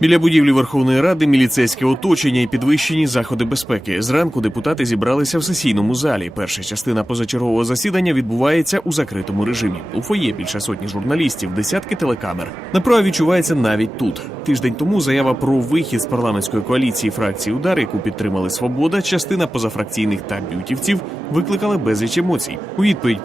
Біля будівлі Верховної Ради міліцейське оточення і підвищені заходи безпеки. Зранку депутати зібралися в сесійному залі. Перша частина позачергового засідання відбувається у закритому режимі. У фоє більше сотні журналістів, десятки телекамер. Направа відчувається навіть тут. Тиждень тому заява про вихід з парламентської коаліції фракції удар, яку підтримали Свобода, частина позафракційних та бютівців, викликала безліч емоцій. У відповідь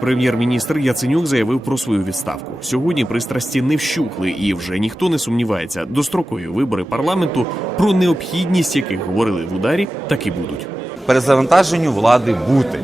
прем'єр-міністр Яценюк заявив про свою відставку. Сьогодні пристрасті не вщухли, і вже ніхто не сумнівається. До Дострокові вибори парламенту, про необхідність яких говорили в ударі, так і будуть. перезавантаженню влади бути.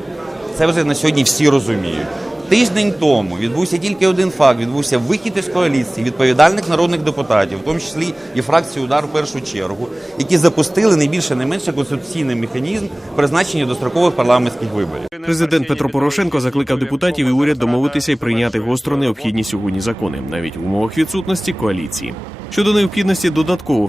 Це вже на сьогодні всі розуміють. Тиждень тому відбувся тільки один факт: відбувся вихід із коаліції відповідальних народних депутатів, в тому числі і фракції удар в першу чергу, які запустили не більше не менше конституційний механізм призначення дострокових парламентських виборів. Президент Петро Порошенко закликав депутатів і уряд домовитися і прийняти гостро необхідні сьогодні закони, навіть в умовах відсутності коаліції. Щодо необхідності додаткового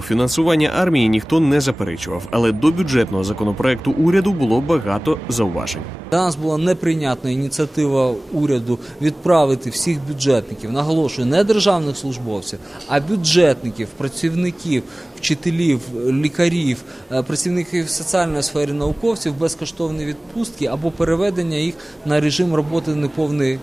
фінансування армії ніхто не заперечував, але до бюджетного законопроекту уряду було багато зауважень. Для нас була неприйнятна ініціатива уряду відправити всіх бюджетників, наголошую, не державних службовців, а бюджетників, працівників, вчителів, лікарів, е, працівників соціальної сфери науковців безкоштовні відпустки або переведення їх на режим роботи неповний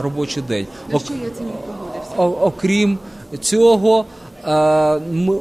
робочий день. На погодився? Окрім цього,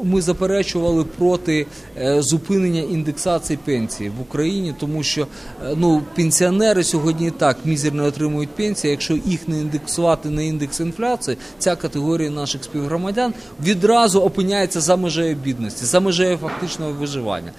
ми, заперечували проти е, зупинення індексації пенсії в Україні, тому що е, ну пенсіонери сьогодні так мізерно отримують пенсії. Якщо їх не індексувати на індекс інфляції, ця категорія наших співгромадян відразу опиняється за межею бідності, за межею фактичного виживання.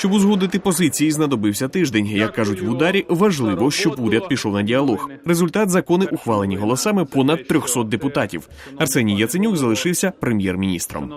Щоб узгодити позиції, знадобився тиждень. Як кажуть в ударі, важливо, щоб уряд пішов на діалог. Результат закони ухвалені голосами понад 300 депутатів. Арсеній Яценюк залишився прем'єр-міністром.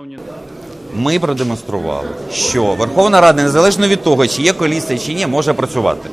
Ми продемонстрували, що Верховна Рада, незалежно від того, чи є коаліція, чи ні, може працювати.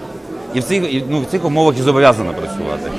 І в цих, ну, в цих умовах і зобов'язана працювати.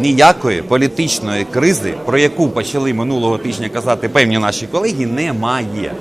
Ніякої політичної кризи, про яку почали минулого тижня казати певні наші колеги, немає.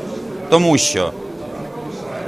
Тому що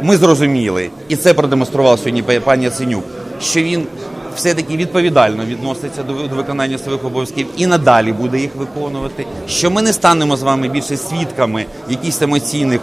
ми зрозуміли, і це продемонстрував сьогодні пан Яценюк, що він все-таки відповідально відноситься до виконання своїх обов'язків і надалі буде їх виконувати. Що ми не станемо з вами більше свідками якихось емоційних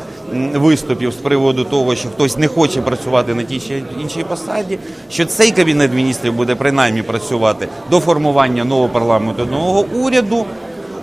виступів з приводу того, що хтось не хоче працювати на тій чи іншій посаді. Що цей кабінет міністрів буде принаймні працювати до формування нового парламенту, нового уряду.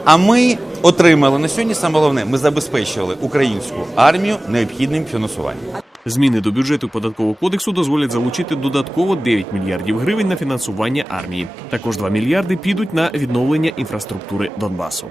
А ми отримали на сьогодні саме головне, ми забезпечили українську армію необхідним фінансуванням. Зміни до бюджету податкового кодексу дозволять залучити додатково 9 мільярдів гривень на фінансування армії. Також 2 мільярди підуть на відновлення інфраструктури Донбасу.